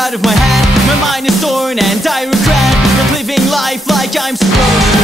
out of my head. My mind is torn and I regret Not living life like I'm supposed to.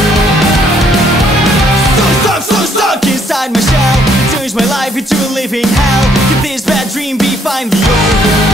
So stuck, so stuck inside my shell. Turns my life into a living hell. Could this bad dream be finally over?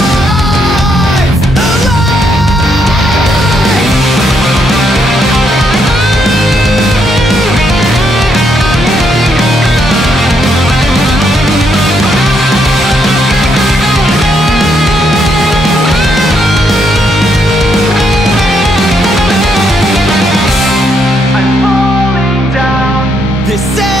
this.